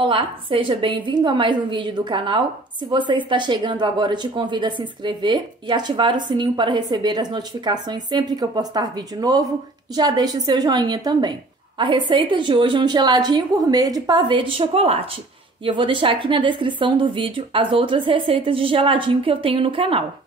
Olá, seja bem-vindo a mais um vídeo do canal. Se você está chegando agora, te convido a se inscrever e ativar o sininho para receber as notificações sempre que eu postar vídeo novo. Já deixe o seu joinha também. A receita de hoje é um geladinho gourmet de pavê de chocolate. E eu vou deixar aqui na descrição do vídeo as outras receitas de geladinho que eu tenho no canal.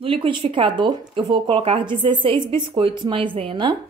No liquidificador, eu vou colocar 16 biscoitos maisena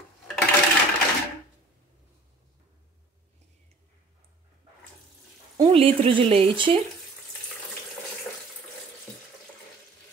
um litro de leite.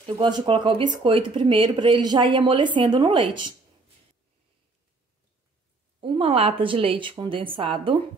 Eu gosto de colocar o biscoito primeiro para ele já ir amolecendo no leite. Uma lata de leite condensado.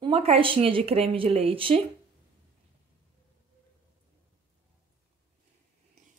Uma caixinha de creme de leite.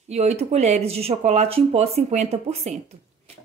E 8 colheres de chocolate em pó 50%.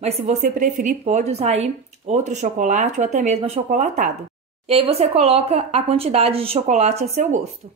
Mas se você preferir, pode usar aí outro chocolate ou até mesmo achocolatado. E aí você coloca a quantidade de chocolate a seu gosto.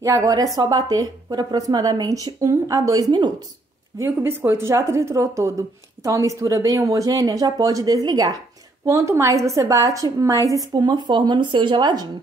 E agora é só bater por aproximadamente 1 a 2 minutos. Viu que o biscoito já triturou todo, então a mistura bem homogênea já pode desligar. Quanto mais você bate, mais espuma forma no seu geladinho.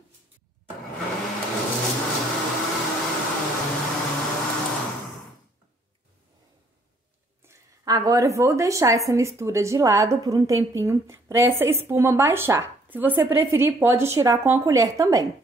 Agora vou deixar essa mistura de lado por um tempinho para essa espuma baixar. Se você preferir, pode tirar com a colher também.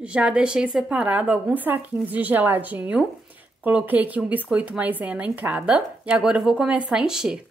Já deixei separado alguns saquinhos de geladinho. Coloquei aqui um biscoito maisena em cada e agora eu vou começar a encher.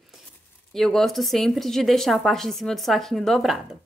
E eu gosto sempre de deixar a parte de cima do saquinho dobrada.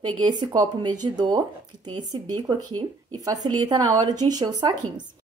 Peguei esse copo medidor, que tem esse bico aqui, e facilita na hora de encher os saquinhos.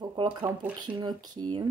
Vou colocar um pouquinho aqui.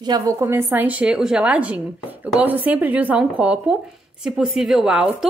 Já vou começar a encher o geladinho. Eu gosto sempre de usar um copo, se possível alto.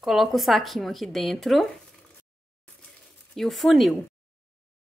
Coloco o saquinho aqui dentro. E o funil.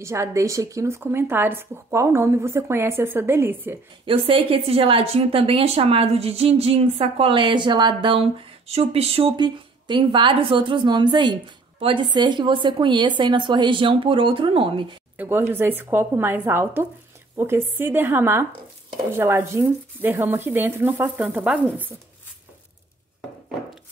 Já deixe aqui nos comentários por qual nome você conhece essa delícia. Eu sei que esse geladinho também é chamado de din-din, sacolé, geladão, chup-chup, tem vários outros nomes aí. Pode ser que você conheça aí na sua região por outro nome. Eu gosto de usar esse copo mais alto, porque se derramar o geladinho, derrama aqui dentro não faz tanta bagunça.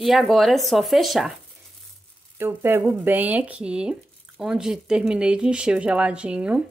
E agora é só fechar. Eu pego bem aqui onde terminei de encher o geladinho.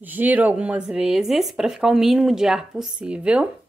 Giro algumas vezes para ficar o mínimo de ar possível.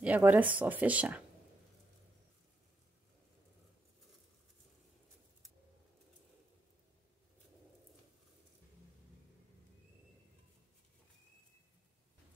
E agora é só fechar.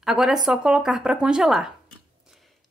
Agora é só colocar para congelar.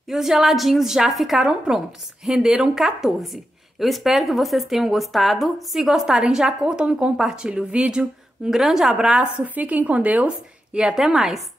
E os geladinhos já ficaram prontos, renderam 14. Eu espero que vocês tenham gostado. Se gostarem, já curtam e compartilhem o vídeo. Um grande abraço, fiquem com Deus e até mais!